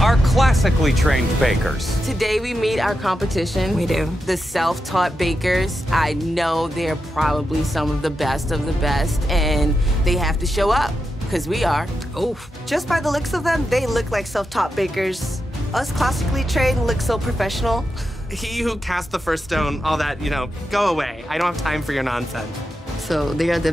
are classically trained bakers. Today we meet our competition. We do. The self-taught bakers. I know they're probably some of the best of the best, and they have to show up, because we are. Oh. Just by the looks of them, they look like self-taught bakers. Us classically trained look so professional. He who cast the first stone, all that, you know, go away. I don't have time for your nonsense. So they are the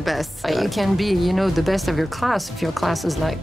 best. You can be, you know, the best of your class if your class is like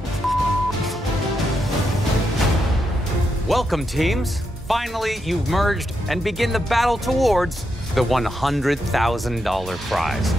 Welcome, teams. Finally, you've merged and begin the battle towards the $100,000 prize.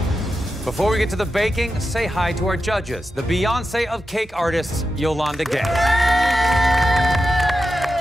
Before we get to the baking, say hi to our judges, the Beyonce of cake artists, Yolanda Gampp.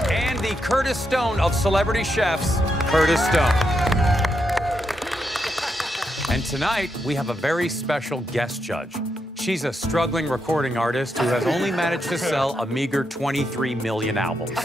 And the Curtis Stone of celebrity chefs, Curtis Stone. And tonight, we have a very special guest judge. She's a struggling recording artist who has only managed to sell a meager 23 million albums.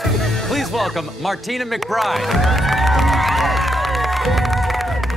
Please welcome Martina McBride.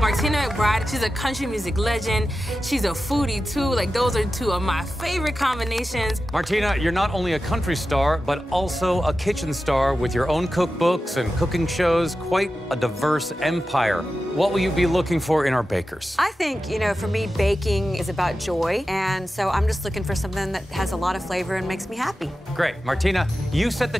Martina McBride, she's a country music legend. She's a foodie too. Like those are two of my favorite combinations. Martina, you're not only a country star, but also a kitchen star with your own cookbooks and cooking shows. Quite a diverse empire. What will you be looking for in our bakers? I think, you know, for me, baking is about joy. And so I'm just looking for something that has a lot of flavor and makes me happy. Great. Martina, you set the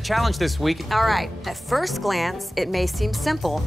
challenge this week. All right. At first glance, it may seem simple,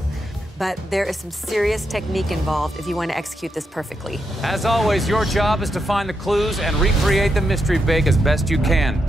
but there is some serious technique involved if you want to execute this perfectly. As always, your job is to find the clues and recreate the mystery bake as best you can.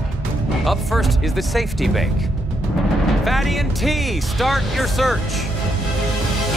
Up first is the safety bake. Fatty and T, start your search.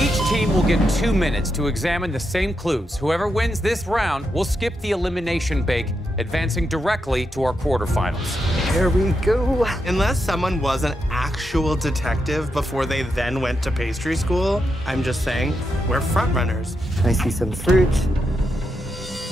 Each team will get two minutes to examine the same clues. Whoever wins this round will skip the elimination bake, advancing directly to our quarterfinals. Here we go. Unless someone was an actual detective before they then went to pastry school, I'm just saying, we're front runners. I see some fruit.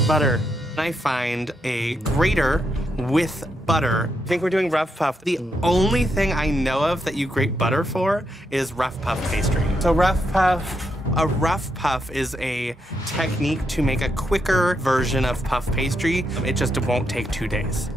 Butter. I find a grater with butter. I think we're doing rough puff. The only thing I know of that you grate butter for is rough puff pastry. So rough puff, a rough puff is a technique to make a quicker version of puff pastry. It just won't take two days.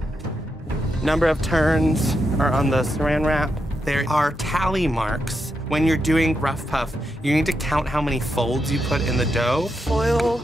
Number of turns are on the saran wrap. There are tally marks. When you're doing rough puff, you need to count how many folds you put in the dough. Foil.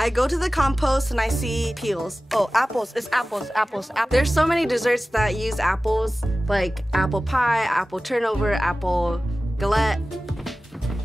I go to the compost and I see peels. Oh, apples. It's apples, apples, apples. There's so many desserts that use apples, like apple pie, apple turnover, apple galette.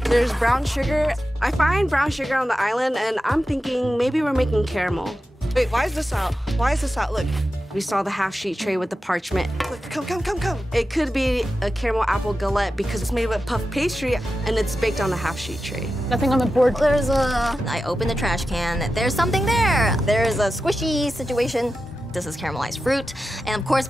There's brown sugar. I find brown sugar on the island and I'm thinking maybe we're making caramel. Wait, why is this out? Why is this out? Look. We saw the half sheet tray with the parchment. Come, come, come, come. It could be a caramel apple galette because it's made with puff pastry and it's baked on a half sheet tray. nothing on the board. There's a. I open the trash can. There's something there. There's a squishy situation. This is caramelized fruit. And of course,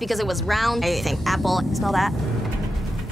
because it was round, I think apple. Smell that?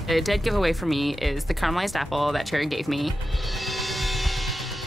A dead giveaway for me is the caramelized apple that Cherry gave me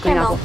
Caramel.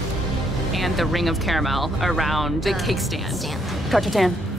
and the ring of caramel around the uh, cake stand. Stand. Tarte tatin.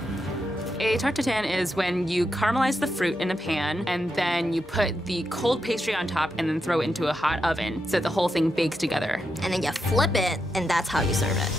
A tarte tatin is when you caramelize the fruit in a pan and then you put the cold pastry on top and then throw it into a hot oven so the whole thing bakes together. And then you flip it, and that's how you serve it.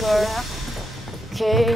Okay,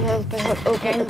okay.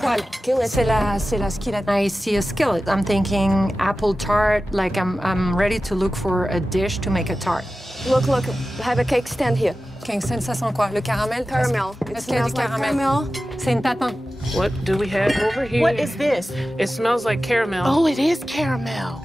C'est la, c'est la skillet. I see a skillet. I'm thinking apple tart. Like I'm, I'm ready to look for a dish to make a tart. Look, look, I have a cake stand here. Kingston, ça sent quoi? Le caramel? Caramel. It Est-ce qu'il y a du smells like caramel? C'est une tatin. What do we have over here? What is this? It smells like caramel. Oh, it is caramel.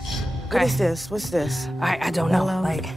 What is this? What's this? I, I don't know. Like,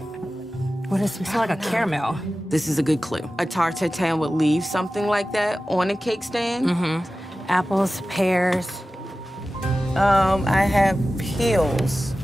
what is it? smell like a caramel. This is a good clue. A tarte tatin would leave something like that on a cake stand. Mm-hmm. Apples, pears. Um, I have peels.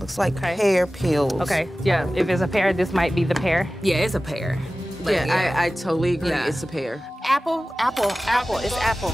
Looks like pear peels. Okay, yeah, if it's a pear, this might be the pear. Yeah, it's a pear. But Yeah, I, I totally agree. Yeah. It's a pear. Apple, apple, apple. It's apple.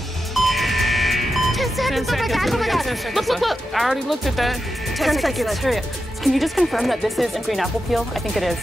10 seconds. Oh, oh, oh my God, oh my God. 10 seconds. Look, look, look. I already looked at that. 10 seconds. Hurry up. Can you just confirm that this is a green apple peel? I think it is.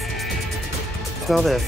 Smell this.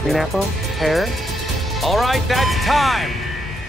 Green apple, pear. All right, that's time.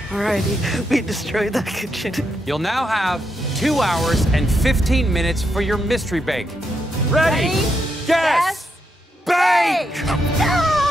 Alrighty, we destroyed that kitchen. You'll now have two hours and 15 minutes for your mystery bake. Ready, guess, bake!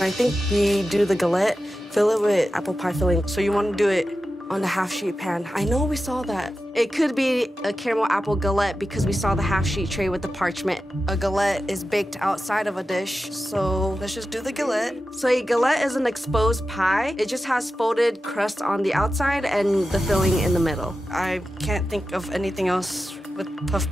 I think we do the galette, fill it with apple pie filling. So you want to do it on the half sheet pan. I know we saw that. It could be a caramel apple galette because we saw the half sheet tray with the parchment. A galette is baked outside of a dish, so let's just do the galette. So a galette is an exposed pie. It just has folded crust on the outside and the filling in the middle. I can't think of anything else with puff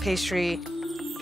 pastry.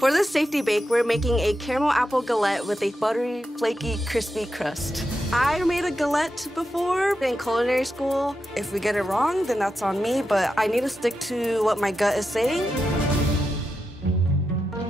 For this safety bake, we're making a caramel apple galette with a buttery, flaky, crispy crust. I made a galette before in culinary school. If we get it wrong, then that's on me, but I need to stick to what my gut is saying.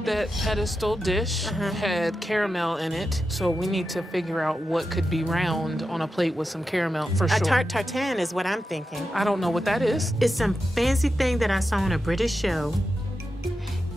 That pedestal dish uh-huh. had caramel in it, so we need to figure out what could be round on a plate with some caramel for A sure. tart tartan is what I'm thinking. I don't know what that is. It's some fancy thing that I saw on a British show,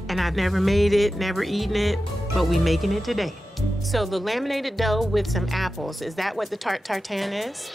and I've never made it, never eaten it, but we making it today. So the laminated dough with some apples, is that what the tart tartan is?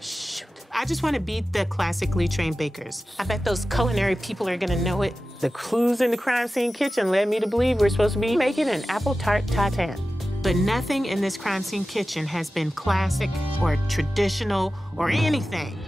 Shoot. I just want to beat the classically trained bakers. I bet those culinary people are gonna know it. The clues in the crime scene kitchen led me to believe we're supposed to be making an apple tart tartan. But nothing in this crime scene kitchen has been classic or traditional or anything.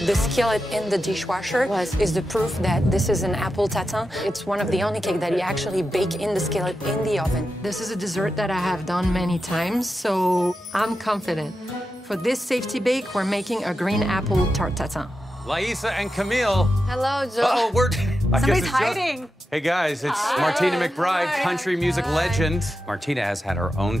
The skillet in the dishwasher is the proof that this is an apple tatin. It's one of the only cake that you actually bake in the skillet in the oven. This is a dessert that I have done many times, so I'm confident. For this safety bake, we're making a green apple tart tatin. Laisa and Camille. Hello, Joe. Uh Oh, we're. I Somebody's it's just- hiding. Hey guys, it's Hi. Martina McBride, Hi. country music legend. Martina has had her own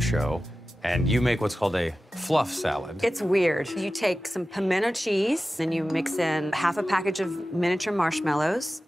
show, and you make what's called a fluff salad. It's weird. You take some pimento cheese, then you mix in half a package of miniature marshmallows,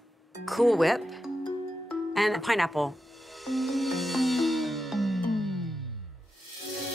Cool Whip, and pineapple.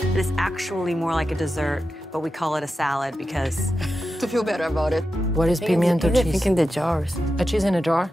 And it's actually more like a dessert, but we call it a salad because. To feel better about it. What is pimento cheese? pimiento the- think in the jars. A cheese in a jar?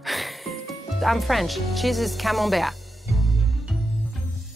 I'm French. Cheese is camembert.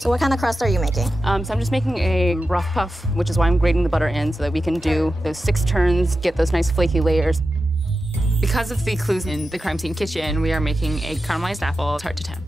So what kind of crust are you making? Um, so I'm just making a rough puff, which is why I'm grating the butter in so that we can do those six turns, get those nice flaky layers. Because of the clues in the crime scene kitchen, we are making a caramelized apple tart tatin.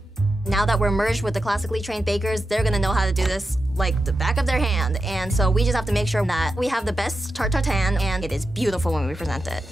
Now that we're merged with the classically trained bakers, they're gonna know how to do this like the back of their hand. And so we just have to make sure that we have the best tart tartan and it is beautiful when we present it.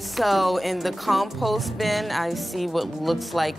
So in the compost bin, I see what looks like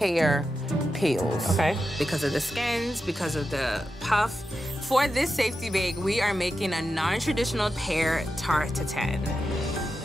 pear peels. Okay. Because of the skins, because of the puff. For this safety bake, we are making a non-traditional pear tart tatin.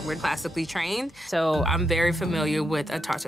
We're classically trained, so I'm very familiar with a tart.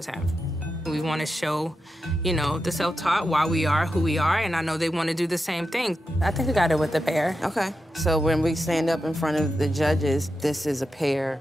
We want to show, you know, the self-taught why we are who we are, and I know they want to do the same thing. I think we got it with the pear. Okay. So when we stand up in front of the judges, this is a pear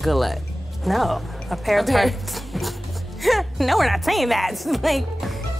galette. No, a pear tart. no, we're not saying that. like,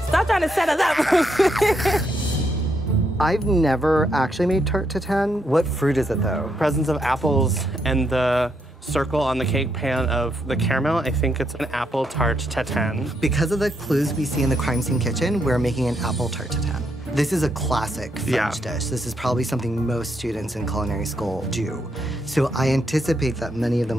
stop trying to set us up. I've never actually made tart to tatin. What fruit is it though? Presence of apples and the circle on the cake pan of the caramel. I think it's an apple tart to tatin. Because of the clues we see in the crime scene kitchen, we're making an apple tart to tatin. This is a classic French Yeah. dish. This is probably something most students in culinary school do. So I anticipate that many of them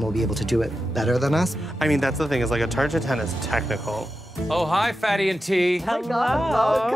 will be able to do it better than us. I mean, that's the thing is like a tart tatin is technical. Oh, hi, Fatty and T. Hello.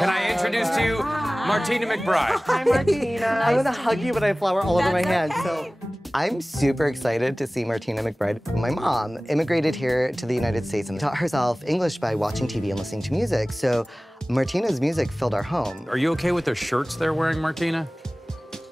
Can I introduce to you Martina McBride? Hi, Martina. I want to hug you, but I have flour all over my hand. So I'm super excited to see Martina McBride. My mom immigrated here to the United States and taught herself English by watching TV and listening to music. So Martina's music filled our home. Are you okay with their shirts they're wearing, Martina?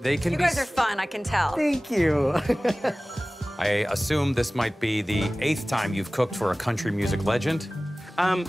They can You be. guys are fun, I can tell. Thank you. I assume this might be the eighth time you've cooked for a country music legend. Um,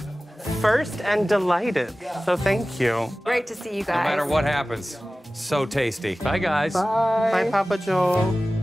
first and delighted. So thank you. Great to see you guys. No matter what happens, so tasty. Bye, guys. Bye. Bye, Papa Joel.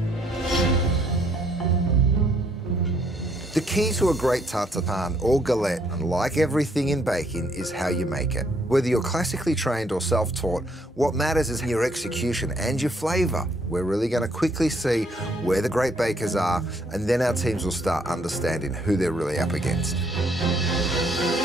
Key to a great tartatin or galette, unlike everything in baking, is how you make it. Whether you're classically trained or self-taught, what matters is your execution and your flavour. We're really going to quickly see where the great bakers are, and then our teams will start understanding who they're really up against.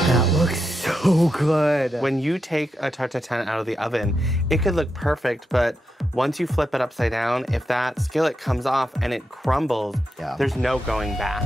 That looks so good. When you take a tart tatin out of the oven, it could look perfect, but once you flip it upside down, if that skillet comes off and it crumbles, Yeah. there's no going back.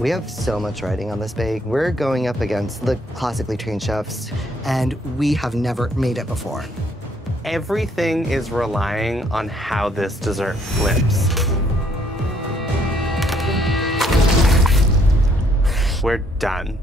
We have so much riding on this bake. We're going up against the classically trained chefs, and we have never made it before. Everything is relying on how this dessert flips. We're done.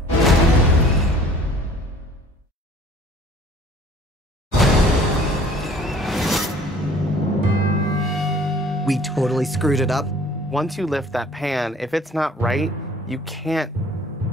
We totally screwed it up. Once you lift that pan, if it's not right, you can't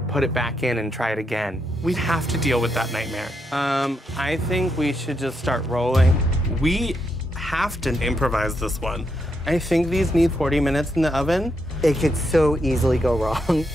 put it back in and try it again. We have to deal with that nightmare. Um, I think we should just start rolling. We have to improvise this one. I think these need 40 minutes in the oven. It could so easily go wrong.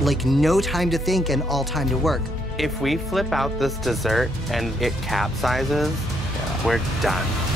like no time to think and all time to work. If we flip out this dessert and it capsizes, we're done.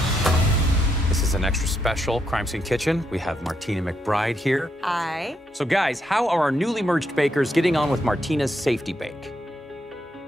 This is an extra special crime scene kitchen. We have Martina McBride here. Hi. So, guys, how are our newly merged bakers getting on with Martina's safety bake?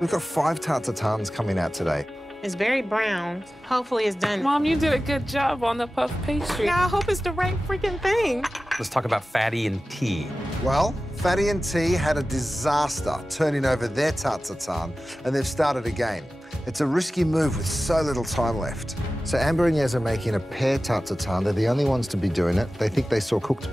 We've got five tarts tartans coming out today. It's very brown. Hopefully it's done. Mom, you did a good job on the puff pastry. Yeah, I hope it's the right freaking thing. Let's talk about Fatty and T. Well, Fatty and T had a disaster turning over their tart tartan, and they've started again. It's a risky move with so little time left. So Amber and Yaz are making a pear tart tartan. They're the only ones to be doing it. They think they saw cooked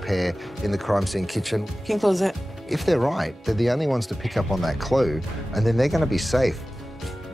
pear in the crime scene kitchen. Can you close it? If they're right, they're the only ones to pick up on that clue, and then they're going to be safe.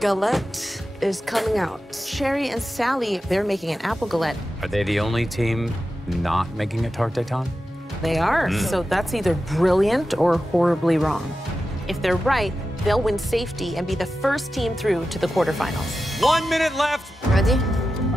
Galette is coming out. Sherry and Sally, they're making an apple galette. Are they the only team not making a tarte tatin? They are. Mm. So that's either brilliant or horribly wrong. If they're right, they'll win safety and be the first team through to the quarterfinals. One minute left. Ready?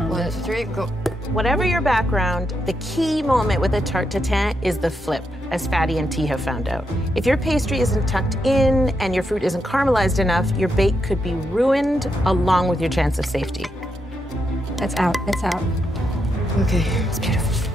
One, two, three, go. Whatever your background, the key moment with a tarte tatin is the flip, as Fatty and T have found out. If your pastry isn't tucked in and your fruit isn't caramelized enough, your bake could be ruined along with your chance of safety. That's out. That's out. Okay. It's beautiful.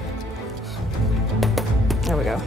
There we go.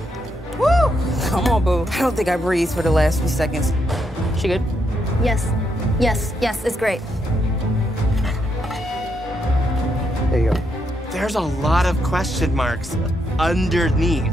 Woo! Come on, boo. I don't think I breathed for the last few seconds. She good? Yes. Yes, yes, it's great. There you go. There's a lot of question marks underneath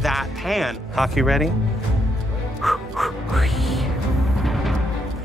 that pan. Hockey ready?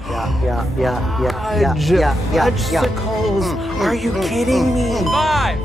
Yeah, yeah, yeah, yeah, yeah, yeah, yeah, yeah. fudgesicles. Mm, Are mm, you mm, kidding mm, me? mm. Five,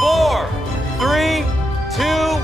four, three, two,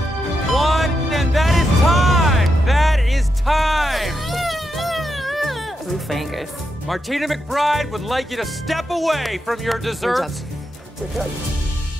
one, and that is time. That is time. Blue fingers. Martina McBride would like you to step away from your desserts.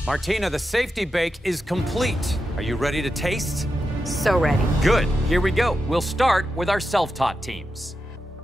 Martina, the safety bake is complete. Are you ready to taste? So ready. Good. Here we go. We'll start with our self-taught teams.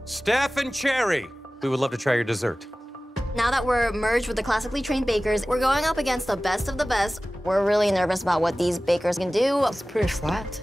Steph and Cherry, we would love to try your dessert. Now that we're merged with the classically trained bakers, we're going up against the best of the best. We're really nervous about what these bakers can do. It's pretty flat.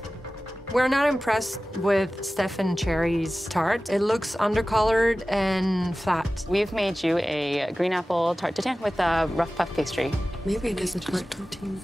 We're not impressed with Steph and Cherry's tart. It looks undercolored and flat. We've made you a green apple tarte tatin with a rough puff pastry. Maybe it isn't tart tartine.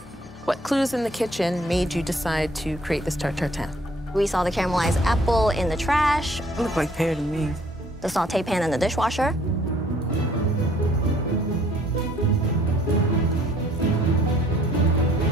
What clues in the kitchen made you decide to create this tarte tatin? We saw the caramelized apple in the trash, It looked like pear to me. the saute pan in the dishwasher.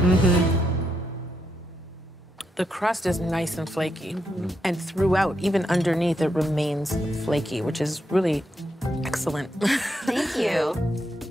Mm-hmm. The crust is nice and flaky. And throughout, even underneath, it remains flaky, which is really excellent. Thank you.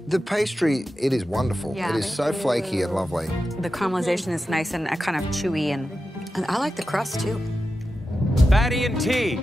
The pastry, it is wonderful. Yeah. it is so flaky and lovely. The caramelization is nice and uh, kind of chewy, and, and I like the crust too. Fatty and T.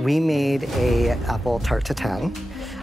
We made a apple tarte tatin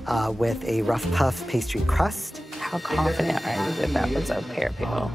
uh, with a rough puff pastry crust. How confident are you that that was a pear people?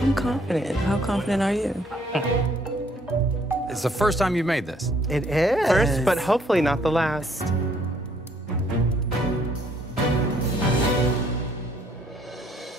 I'm confident. How confident are you? It's the first time you've made this. It is. First, but hopefully not the last.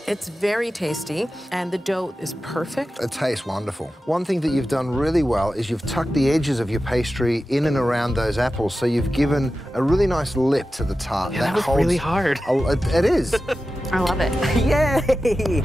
It's very tasty, and the dough is perfect. It tastes wonderful. One thing that you've done really well is you've tucked the edges of your pastry in and around those apples, so you've given a really nice lip to the tart. Yeah, that was really hard. It, it is. I love it. Yay!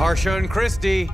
Tarsha and Christy.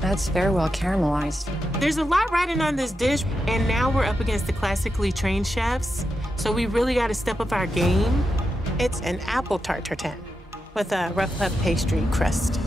That's very well caramelized. There's a lot riding on this dish, and now we're up against the classically trained chefs, so we really got to step up our game. It's an apple tart tartan with a rough puff pastry crust.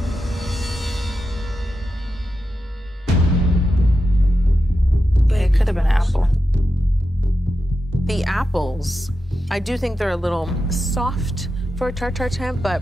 But It could have been apple. The apples I do think they're a little soft for a tart tartan, but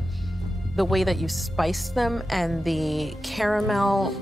the way that you spice them and the caramel,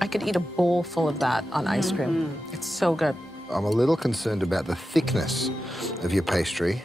I could eat a bowl full of that on ice cream. Mm-hmm. It's so good. I'm a little concerned about the thickness of your pastry.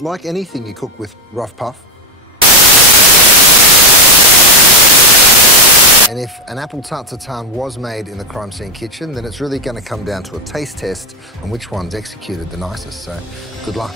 Like anything you cook with rough puff. And if an apple tart tartan was made in the crime scene kitchen, then it's really going to come down to a taste test on which one's executed the nicest. So, good luck.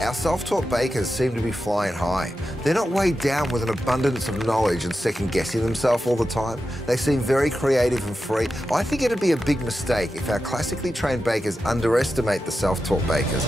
Our self-taught bakers seem to be flying high. They're not weighed down with an abundance of knowledge and second-guessing themselves all the time. They seem very creative and free. I think it'd be a big mistake if our classically trained bakers underestimate the self-taught bakers.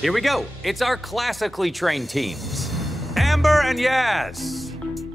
Here we go. It's our classically trained teams. Amber and Yaz.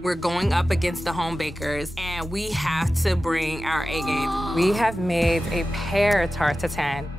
We're going up against the home bakers, and we have to bring our A game. We have made a pear tarte tatin.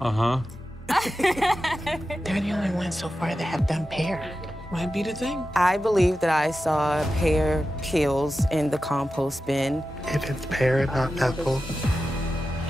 Uh-huh. They're the only ones so far that have done pear. Might be the thing. I believe that I saw pear peels in the compost bin. If it's pear, not apple.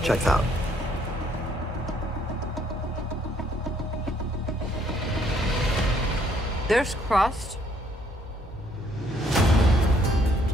check out. There's crust.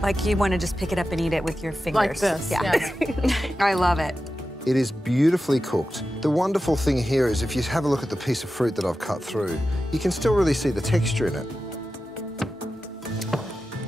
Like you want to just pick it up and eat it with your fingers. Like this, Yeah. I love it. It is beautifully cooked. The wonderful thing here is if you have a look at the piece of fruit that I've cut through, you can still really see the texture in it.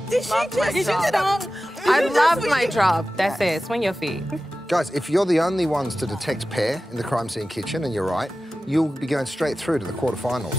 Did she Love my just job. I love my job. That's it. Swing your feet. Guys, if you're the only ones to detect pear in the crime scene kitchen, and you're right, you'll be going straight through to the quarterfinals.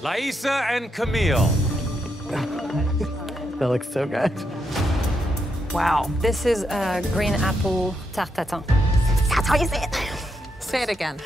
Laisa and Camille. That looks so good. Wow. This is a green apple tarte tatin. That's how you say it. Say it again.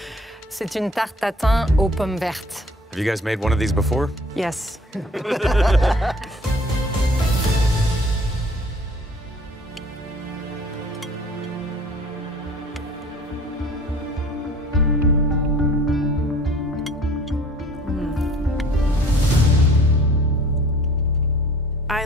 C'est une tarte tatin aux pommes vertes. Have you guys made one of these before? Yes.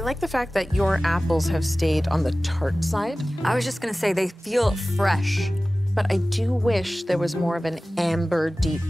like the fact that your apples have stayed on the tart side. I was just gonna say they feel fresh. But I do wish there was more of an amber deep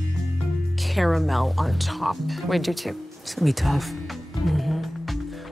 caramel on top. We do too. It's gonna be tough. Mm-hmm.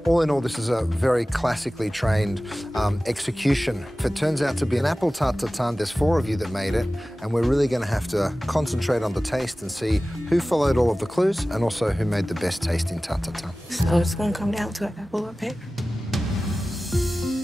All in all, this is a very classically trained um, execution. If it turns out to be an apple tart tartan, there's four of you that made it, and we're really going to have to concentrate on the taste and see who followed all of the clues and also who made the best tasting tart tartan. So it's gonna come down to an apple or pear.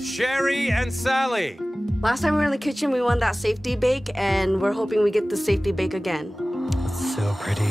Sherry and Sally. Last time we were in the kitchen, we won that safety bake, and we're hoping we get the safety bake again. It's so pretty.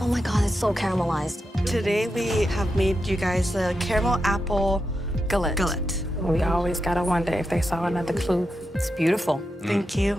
Oh my god, it's so caramelized. Today we have made you guys a caramel apple Galette. galette. We always gotta wonder if they saw another clue. It's beautiful. Thank mm. you.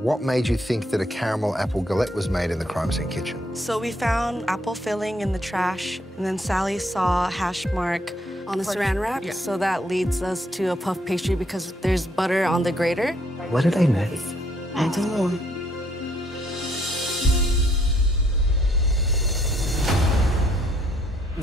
What made you think that a caramel apple galette was made in the crime scene kitchen? So we found apple filling in the trash, and then Sally saw a hash mark on the saran wrap. So that leads us to a puff pastry because there's butter on the grater. What did I miss? I don't know.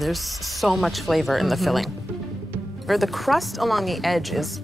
There's so much flavor in the mm-hmm. filling. Or the crust along the edge is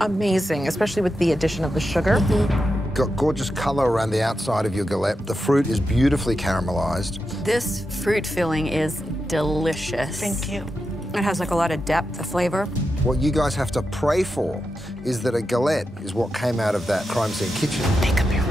amazing, especially with the addition of the sugar. Mm-hmm. Got gorgeous color around the outside of your galette. The fruit is beautifully caramelized. This fruit filling is delicious. Thank you. It has like a lot of depth of flavor. What you guys have to pray for is that a galette is what came out of that crime scene kitchen. Make up your right.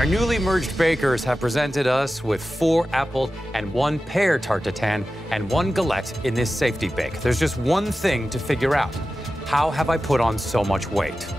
Our newly merged bakers have presented us with four apple and one pear tatin and one galette in this safety bake. There's just one thing to figure out. How have I put on so much weight?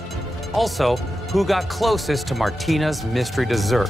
Also, who got closest to Martina's mystery dessert?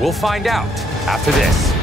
We'll find out after this.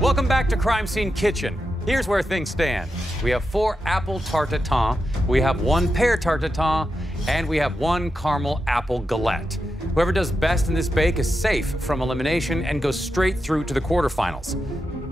Welcome back to Crime Scene Kitchen. Here's where things stand. We have four apple tarte tatin, we have one pear tarte tatin, and we have one caramel apple galette. Whoever does best in this bake is safe from elimination and goes straight through to the quarterfinals.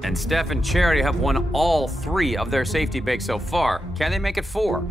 And Steph and Charity have won all three of their safety bakes so far. Can they make it four?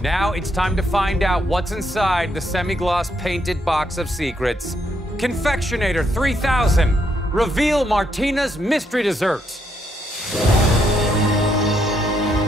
Now it's time to find out what's inside the semi-gloss painted box of secrets. Confectionator 3000, reveal Martina's mystery dessert.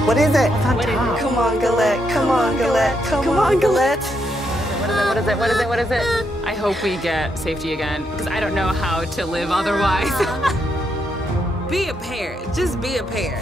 What is it? Come on, Galette. Come on, Galette. Come on, Galette. What is it? What is it? What is it? What is it? I hope we get safety again because I don't know how to live otherwise. be a pear. Just be a pear.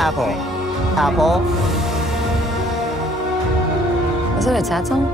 Apple. Apple. Is it a tatin?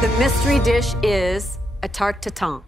The mystery dish is a tart tatin.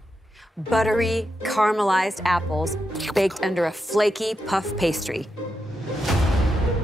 Buttery, caramelized apples baked under a flaky puff pastry.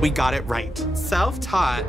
We got it right. Self-taught,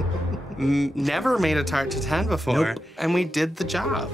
never made a tart tatin before, and we did the job.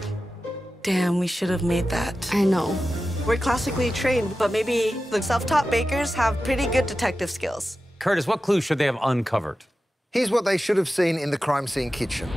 Damn, we should have made that. I know. We're classically trained, but maybe the self-taught bakers have pretty good detective skills. Curtis, what clues should they have uncovered? Here's what they should have seen in the crime scene kitchen.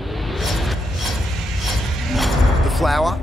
The flour,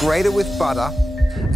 grated with butter,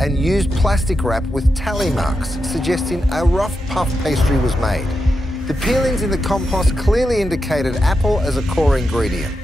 and used plastic wrap with tally marks, suggesting a rough puff pastry was made. The peelings in the compost clearly indicated apple as a core ingredient.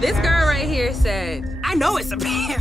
This girl right here said, I know it's a pear.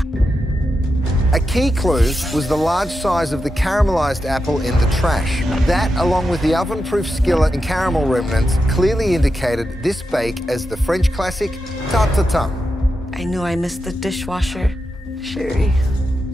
A key clue was the large size of the caramelized apple in the trash. That, along with the oven-proof skillet and caramel remnants, clearly indicated this bake as the French classic tarte tatin. I knew I missed the dishwasher. Sherry,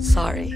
sorry.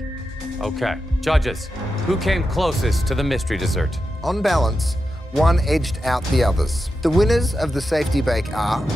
Okay, judges, who came closest to the mystery dessert? On balance, one edged out the others. The winners of the safety bake are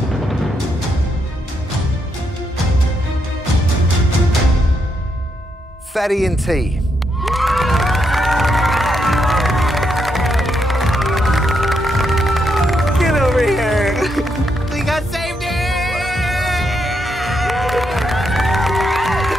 Fatty and T. Get over here. we got safety!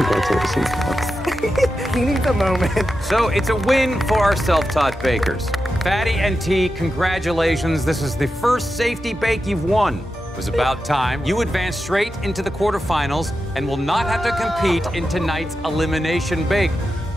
Congratulations, he needs a moment. So it's a win for our self-taught bakers. Fatty and T, congratulations. This is the first safety bake you've won. It was about time. You advance straight into the quarterfinals and will not have to compete in tonight's elimination bake.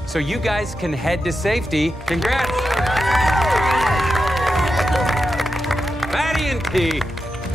So you guys can head to safety. Congrats. Fatty and T.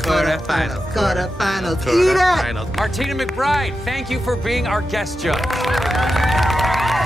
Quarterfinals, quarterfinals, quarterfinals. Martina McBride, thank you for being our guest judge.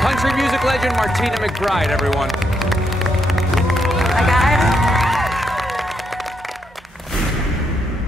Country music legend Martina McBride, everyone.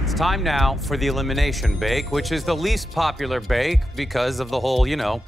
It's time now for the elimination bake, which is the least popular bake because of the whole, you know,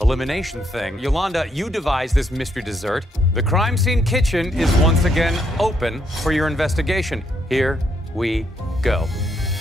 elimination thing. Yolanda, you devised this mystery dessert. The crime scene kitchen is once again open for your investigation. Here we go.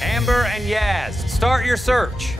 Amber and Yaz, start your search.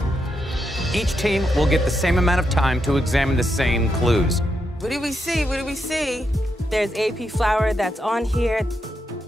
Each team will get the same amount of time to examine the same clues. What do we see? What do we see? There's AP flour that's on here.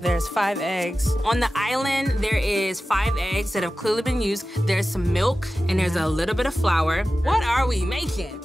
There's five eggs. On the island, there is five eggs that have clearly been used. There's some milk and there's a little bit of flour. What are we making?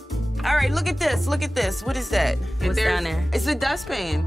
All right, look at this. Look at this. What is that? What's There- down there? It's a dustpan.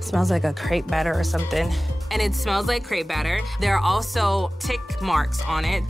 Smells like a crepe batter or something. And it smells like crepe batter. There are also tick marks on it.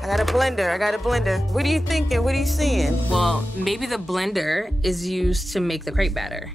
I got a blender. I got a blender. What are you thinking? What are you seeing? Well, maybe the blender is used to make the crepe batter.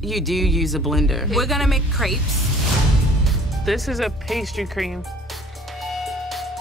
You do use a blender. We're gonna make crepes. This is a pastry cream.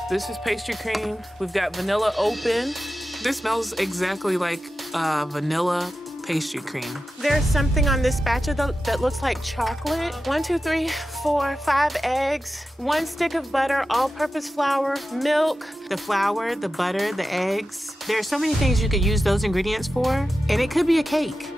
This is pastry cream. We've got vanilla open. This smells exactly like uh, vanilla pastry cream. There's something on this spatula that, that looks like chocolate. One, two, three, four, five eggs, one stick of butter, all-purpose flour, milk, the flour, the butter, the eggs. There are so many things you could use those ingredients for, and it could be a cake.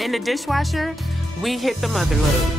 In the dishwasher, we hit the mother load.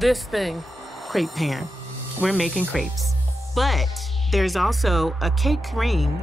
This thing, crepe pan. We're making crepes. But there's also a cake ring.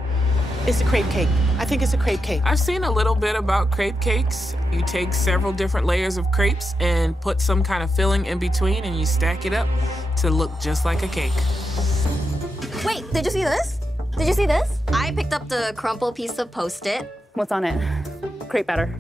It's a crepe cake. I think it's a crepe cake. I've seen a little bit about crepe cakes. You take several different layers of crepes and put some kind of filling in between and you stack it up to look just like a cake. Wait, did you see this? Did you see this? I picked up the crumpled piece of Post-it. What's on it? Crepe batter.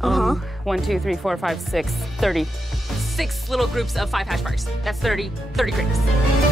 Um, one, two, three, four, five, six, 30. Six little groups of five hash marks. That's 30, 30 crepes.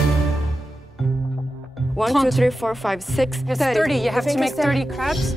One, two, three, four, five, six. It's 30. You have to make 30 crabs?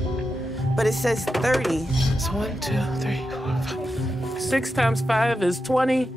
But it says 30. It's one, two, three, four, five. Six times five is 20.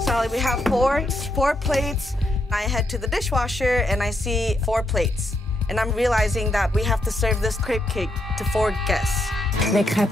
Sally, we have four, four plates. I head to the dishwasher and I see four plates. And I'm realizing that we have to serve this crepe cake to four guests. Les crêpes.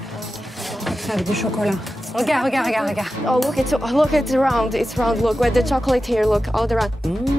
Avec du chocolat. Regarde, regarde, regarde, regarde. Oh, look, it's oh, look, it's round. It's round. Look, where the chocolate here. Look, all around. Mm.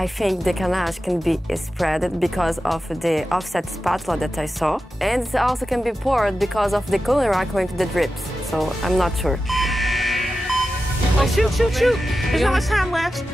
I think the ganache can be spread because of the offset spatula that I saw. And it also can be poured because of the cooling rack going to the drips. So I'm not sure. Oh, shoot, shoot, shoot. There's not much time left.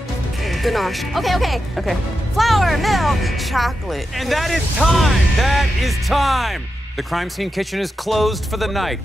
Ganache. Okay, okay. Okay. Flour, milk. Chocolate. And that is time. That is time. The crime scene kitchen is closed for the night.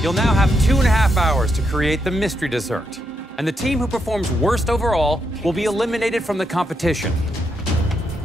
You'll now have two and a half hours to create the mystery dessert. And the team who performs worst overall will be eliminated from the competition.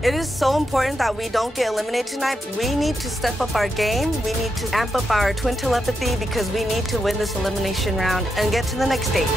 It is so important that we don't get eliminated tonight. We need to step up our game. We need to amp up our twin telepathy because we need to win this elimination round and get to the next stage.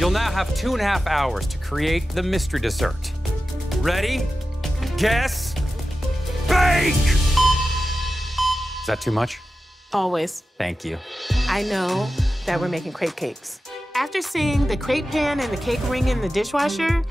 You'll now have two and a half hours to create the mystery dessert. Ready? Guess? Bake! Is that too much? Always. Thank you. I know that we're making crepe cakes. After seeing the crepe pan and the cake ring in the dishwasher,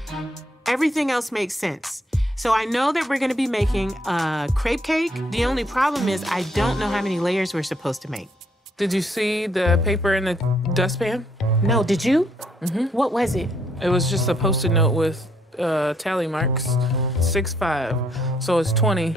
everything else makes sense. So I know that we're gonna be making a crepe cake. The only problem is I don't know how many layers we're supposed to make. Did you see the paper in the dustpan? No, did you? Mm-hmm. What was it? It was just a post-it note with uh, tally marks, six five, so it's 20.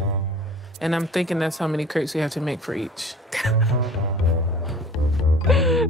And I'm thinking that's how many crepes we have to make for each. I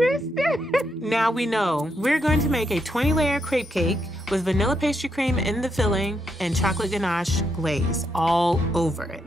missed it. now we know. We're going to make a 20 layer crepe cake with vanilla pastry cream in the filling and chocolate ganache glaze all over it.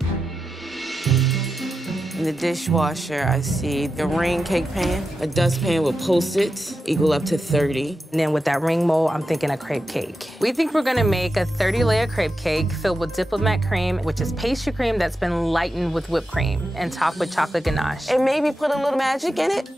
In the dishwasher, I see the ring cake pan, a dustpan with post-its, equal up to 30. And then with that ring mold, I'm thinking a crepe cake. We think we're gonna make a 30 layer crepe cake filled with diplomat cream, which is pastry cream that's been lightened with whipped cream and topped with chocolate ganache. And maybe put a little magic in it.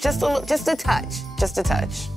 Just a, just a touch, just a touch.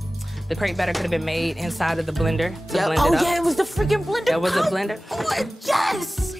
The crepe batter could have been made inside of the blender to Yep. blend Oh it up. yeah, it was the freaking blender. That was a oh, blender. Oh, yes.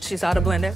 She saw the blender.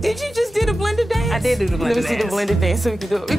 Did you just do the blender dance? I did do the blender Let me see the dance. blender dance so we can do it.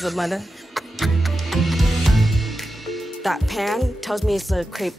The blender. That pan tells me it's a crepe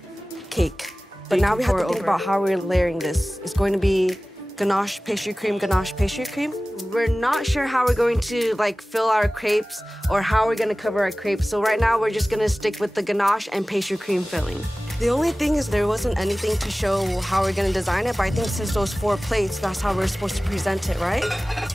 cake. But now we have to think over. about how we're layering this. It's going to be ganache pastry cream, ganache pastry cream. We're not sure how we're going to like fill our crepes or how we're gonna cover our crepes. So right now we're just gonna stick with the ganache and pastry cream filling. The only thing is there wasn't anything to show how we're gonna design it, but I think since those four plates, that's how we're supposed to present it, right?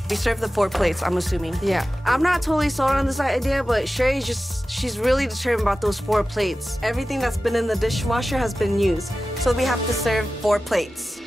We serve the four plates, I'm assuming. Yeah. I'm not totally sold on this idea, but Sherry's just, she's really determined about those four plates. Everything that's been in the dishwasher has been used. So we have to serve four plates.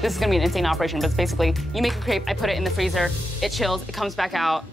This is gonna be an insane operation, but it's basically you make a crepe, I put it in the freezer, it chills, it comes back out,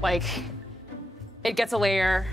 like it gets a layer,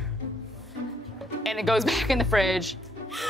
and it goes back in the fridge,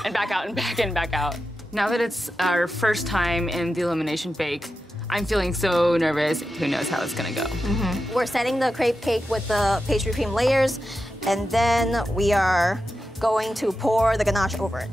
and back out, and back in, and back out. Now that it's our first time in the elimination bake, I'm feeling so nervous. Who knows how it's gonna go? Mm-hmm. We're setting the crepe cake with the pastry cream layers, and then we are going to pour the ganache over it.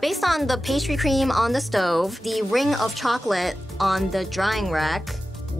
Based on the pastry cream on the stove, the ring of chocolate on the drying rack,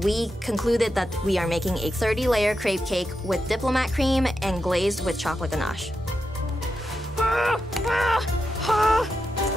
we concluded that we are making a 30 layer crepe cake with diplomat cream and glazed with chocolate ganache.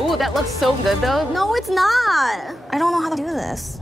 Ooh, that looks so good though. No, it's not. I don't know how to do this.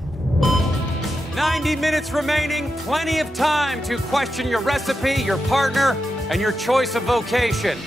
90 minutes remaining, plenty of time to question your recipe, your partner, and your choice of vocation.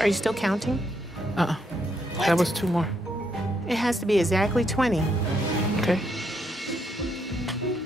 Are you still counting? Uh-uh. That was two more. It has to be exactly 20. Okay.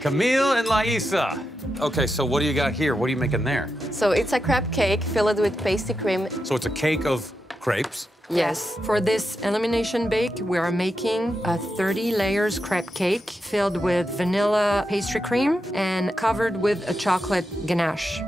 Camille and Laisa. Okay, so what do you got here? What are you making there? So it's a crab cake filled with pastry cream. So it's a cake of crepes. Yes. For this elimination bake, we are making a 30 layers crepe cake filled with vanilla pastry cream and covered with a chocolate ganache.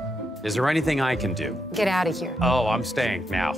Is there anything I can do? Get out of here. Oh, I'm staying now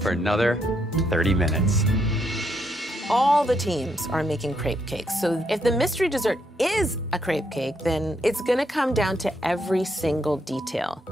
for another 30 minutes. All the teams are making crepe cakes. So if the mystery dessert is a crepe cake, then it's gonna come down to every single detail.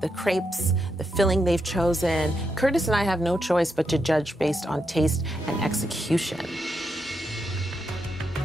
The crepes, the filling they've chosen. Curtis and I have no choice but to judge based on taste and execution.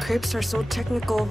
Crepes are so technical.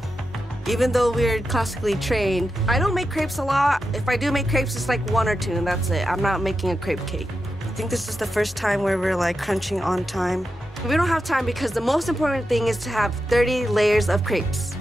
Even though we're classically trained, I don't make crepes a lot. If I do make crepes, it's like one or two, and that's it. I'm not making a crepe cake. I think this is the first time where we're like crunching on time. We don't have time because the most important thing is to have 30 layers of crepes.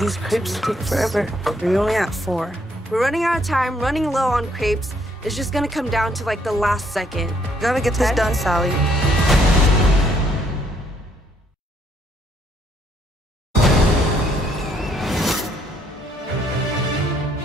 These crepes take forever. We're only at four. We're running out of time, running low on crepes. It's just gonna come down to like the last second. Gotta get this done, Sally.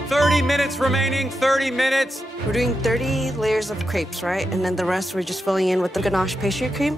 30 minutes remaining, 30 minutes. We're doing 30 layers of crepes, right? And then the rest we're just filling in with the ganache pastry cream?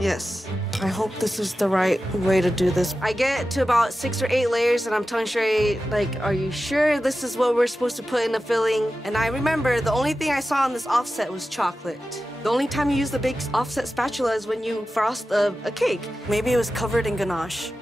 Yes. I hope this is the right way to do this. I get to about six or eight layers and I'm telling Sherry, like, are you sure this is what we're supposed to put in the filling? And I remember the only thing I saw on this offset was chocolate. The only time you use the big offset spatula is when you frost a, a cake. Maybe it was covered in ganache.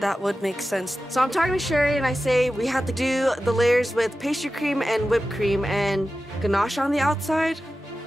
That would make sense. So I'm talking to Sherry and I say we have to do the layers with pastry cream and whipped cream and ganache on the outside.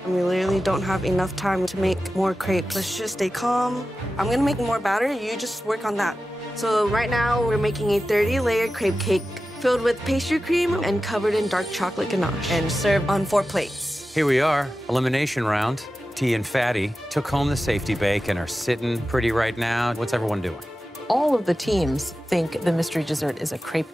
And we literally don't have enough time to make more crepes. Let's just stay calm. I'm gonna make more batter, you just work on that. So right now we're making a 30 layer crepe cake filled with pastry cream and covered in dark chocolate ganache and served on four plates. Here we are, elimination round. T and Fatty took home the safety bake and are sitting pretty right now. What's everyone doing? All of the teams think the mystery dessert is a crepe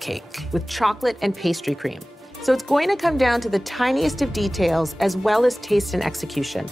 cake with chocolate and pastry cream. So it's going to come down to the tiniest of details as well as taste and execution.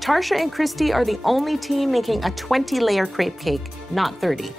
Tarsha and Christy are the only team making a 20 layer crepe cake, not 30.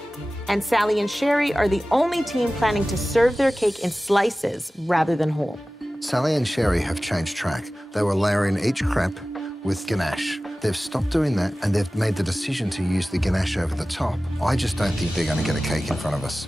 And Sally and Sherry are the only team planning to serve their cake in slices rather than whole. Sally and Sherry have changed track. They were layering each crepe with ganache. They've stopped doing that and they've made the decision to use the ganache over the top. I just don't think they're going to get a cake in front of us.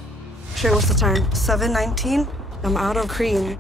Sure, what's the time? 7.19? I'm out of cream.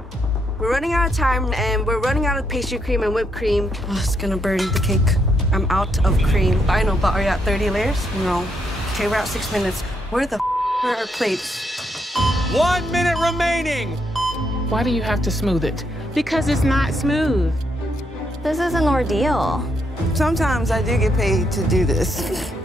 We're running out of time and we're running out of pastry cream and whipped cream. Oh, it's gonna burn the cake. I'm out of cream. I know, but are you at 30 layers? No. Okay, we're at six minutes. Where the are our plates? One minute remaining. Why do you have to smooth it? Because it's not smooth. This is an ordeal. Sometimes I do get paid to do this.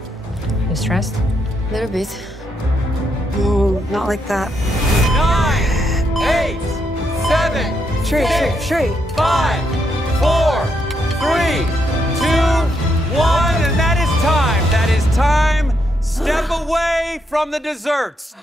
You stressed? A little bit. No, not like that. Eight, seven, Sherry, six, Sherry, Sherry. five, four, three, two, one, and that is time. That is time. Step away from the desserts.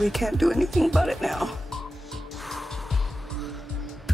We can't do anything about it now.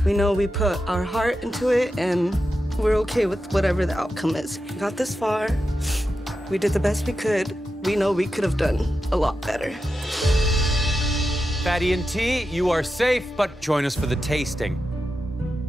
We know we put our heart into it and we're okay with whatever the outcome is. We got this far. We did the best we could. We know we could have done a lot better. Fatty and T, you are safe, but join us for the tasting.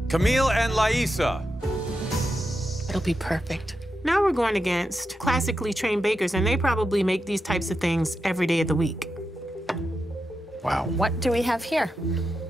Camille and Laisa. It'll be perfect. Now we're going against classically trained bakers, and they probably make these types of things every day of the week. Wow. What do we have here?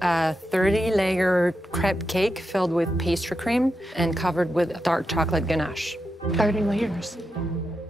A 30 layer crepe cake filled with pastry cream and covered with dark chocolate ganache. 30 layers.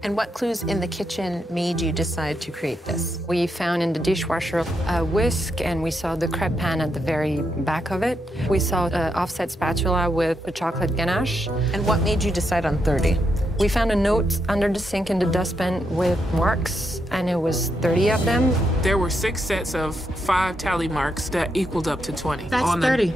And what clues in the kitchen made you decide to create this? We found in the dishwasher a whisk and we saw the crepe pan at the very back of it. We saw an offset spatula with a chocolate ganache. And what made you decide on 30? We found a note under the sink in the dustbin with marks, and it was 30 of them. There were six sets of five tally marks that equaled up to 20. That's on the- 30.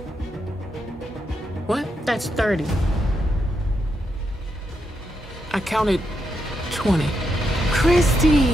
What? That's 30. I counted 20. Christy!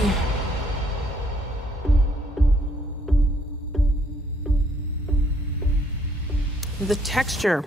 The texture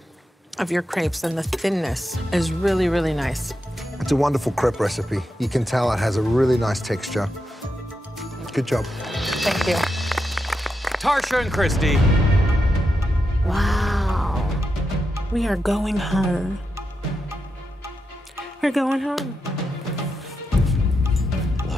of your crepes and the thinness is really, really nice. It's a wonderful crepe recipe. You can tell it has a really nice texture. Good job. Thank you. Tarsha and Christy. Wow. We are going home. We're going home.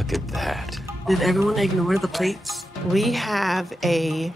Look at that. Did everyone ignore the plates? We have a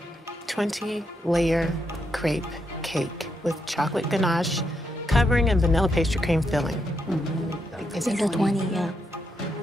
20 layer crepe cake with chocolate ganache, covering and vanilla pastry cream filling. Mm-hmm. It's a 20, yeah.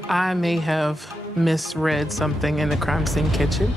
I may have misread something in the crime scene kitchen.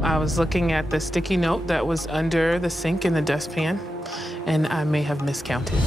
I was looking at the sticky note that was under the sink in the dustpan, and I may have miscounted.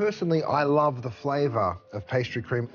Personally, I love the flavour of pastry cream.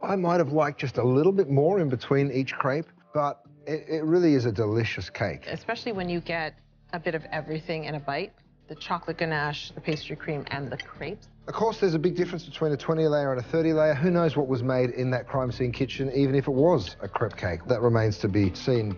I might have liked just a little bit more in between each crepe, but it, it really is a delicious cake. Especially when you get a bit of everything in a bite. The chocolate ganache, the pastry cream, and the crepes. Of course, there's a big difference between a 20 layer and a 30 layer. Who knows what was made in that crime scene kitchen, even if it was a crepe cake? That remains to be seen.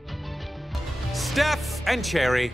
Steph and Cherry.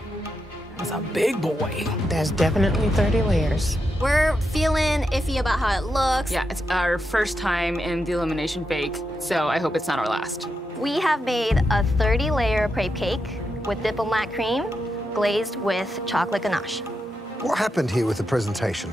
That's a big boy. There's definitely 30 layers. We're feeling iffy about how it looks. Yeah, it's our first time in the elimination bake, so I hope it's not our last. We have made a 30 layer crepe cake with diplomat cream glazed with chocolate ganache. What happened here with the presentation?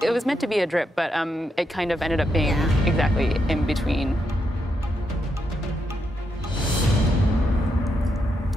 It was meant to be a drip, but um, it kind of ended up being exactly in between.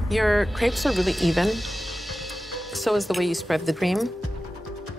Your crepes are really even. So is the way you spread the cream.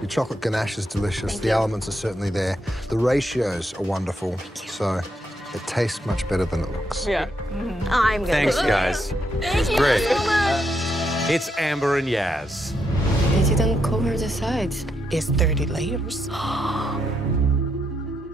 Your chocolate ganache is delicious. the elements are certainly there. The ratios are wonderful. So it tastes much better than it looks. Yeah. I'm gonna. Thanks, guys. It's great. It's Amber and Yaz. They didn't cover the sides. It's 30 layers.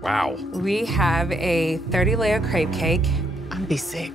Wow. We have a 30 layer crepe cake. I'm be sick.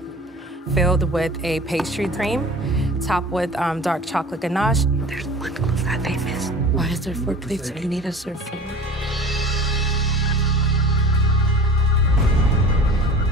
Filled with a pastry cream, topped with um, dark chocolate ganache. There's look at that they missed. Why is there four plates? You need to serve four.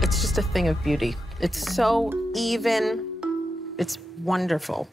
It's just a thing of beauty. It's so even. It's wonderful.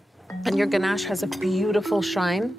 And your ganache has a beautiful shine.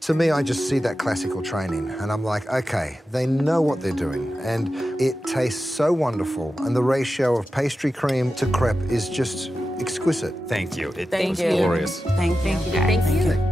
To me, I just see that classical training, and I'm like, okay, they know what they're doing, and it tastes so wonderful, and the ratio of pastry cream to crepe is just exquisite. Thank you. It Thank was you. glorious. Thank you. Thank you, guys. Thank you.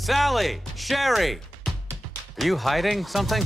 Sally, Sherry, are you hiding something?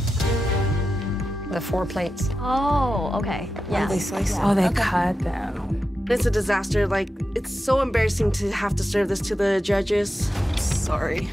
The four plates. Oh, okay. Yeah. They slice Oh, they cut them. It's a disaster. Like, it's so embarrassing to have to serve this to the judges. Sorry.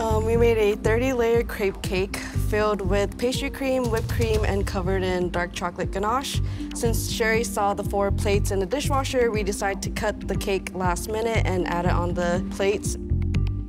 Um, we made a 30 layer crepe cake filled with pastry cream, whipped cream, and covered in dark chocolate ganache. Since Sherry saw the four plates in the dishwasher, we decided to cut the cake last minute and add it on the plates.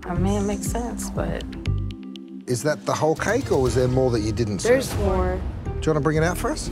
I mean, it makes sense, but Is that the whole cake, or was there more that you didn't serve? There's more. Do you want to bring it out for us?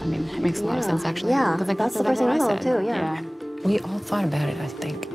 I mean, it makes a lot of sense, actually. Yeah, 'cause, like, that's the first thing what I I thought, said. too, yeah. We all thought about it, I think.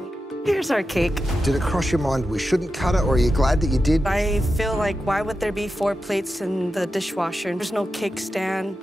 Here's our cake. Did it cross your mind we shouldn't cut it, or are you glad that you did? I feel like why would there be four plates in the dishwasher? And there's no cake stand.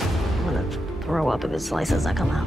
I'm gonna throw up if it slices that come out.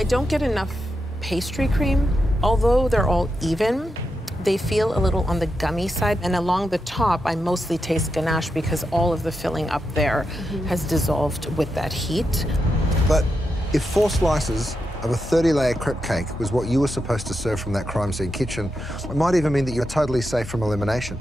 I don't get enough pastry cream. Although they're all even, they feel a little on the gummy side. And along the top, I mostly taste ganache because all of the filling up there mm-hmm. has dissolved with that heat. But if four slices of a 30 layer crepe cake was what you were supposed to serve from that crime scene kitchen, it might even mean that you're totally safe from elimination.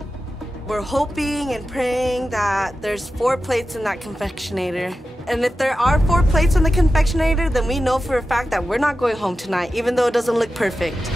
We're hoping and praying that there's four plates in that confectionator. And if there are four plates in the confectionator, then we know for a fact that we're not going home tonight, even though it doesn't look perfect.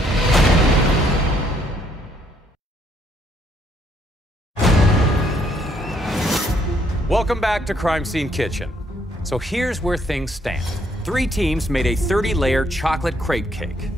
Welcome back to Crime Scene Kitchen. So here's where things stand. Three teams made a 30 layer chocolate crepe cake.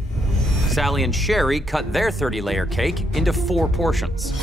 Sally and Sherry cut their 30 layer cake into four portions.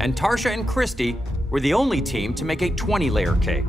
And Tarsha and Christy were the only team to make a 20 layer cake.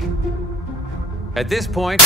At this point,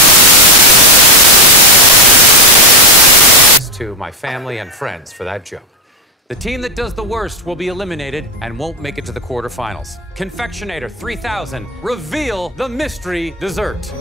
to my family and friends for that joke. The team that does the worst will be eliminated and won't make it to the quarterfinals. Confectionator 3000, reveal the mystery dessert.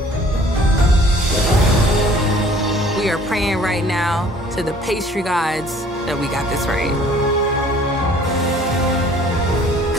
we are praying right now to the pastry gods that we got this right.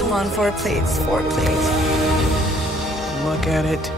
Come on, four plates, four plates. Look at it.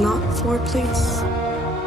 Not four plates.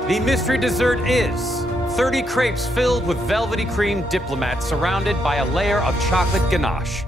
The mystery dessert is 30 crepes filled with velvety cream diplomat surrounded by a layer of chocolate ganache.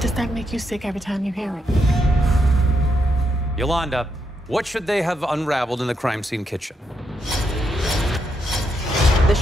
Does that make you sick every time you hear it? Yolanda, what should they have unraveled in the crime scene kitchen?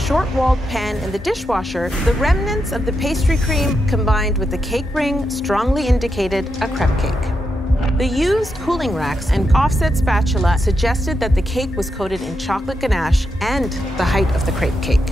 Short-walled pan in the dishwasher, the remnants of the pastry cream combined with the cake ring strongly indicated a crepe cake. The used cooling racks and offset spatula suggested that the cake was coated in chocolate ganache and the height of the crepe cake.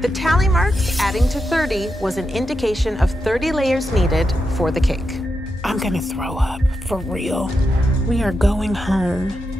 The tally marks adding to 30 was an indication of 30 layers needed for the cake. I'm gonna throw up, for real. We are going home.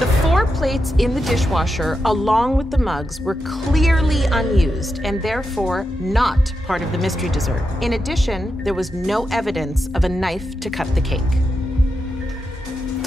The four plates in the dishwasher, along with the mugs, were clearly unused and therefore not part of the mystery dessert. In addition, there was no evidence of a knife to cut the cake.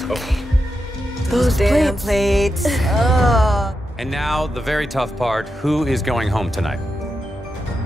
Oh. Those damn plates. Ugh. And now, the very tough part who is going home tonight?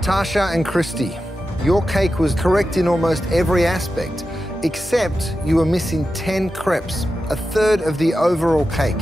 Tarsha and Christy, your cake was correct in almost every aspect, except you were missing 10 crepes, a third of the overall cake.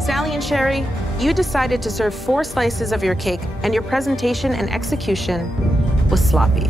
Sally and Sherry, you decided to serve four slices of your cake, and your presentation and execution was sloppy.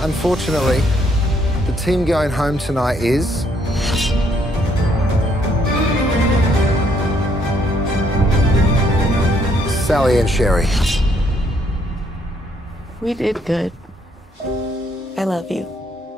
Unfortunately, the team going home tonight is. Sally and Sherry. We did good. I love you.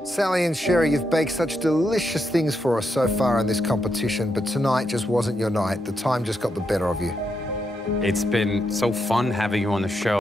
Sally and Sherry, you've baked such delicious things for us so far in this competition, but tonight just wasn't your night. The time just got the better of you. It's been so fun having you on the show.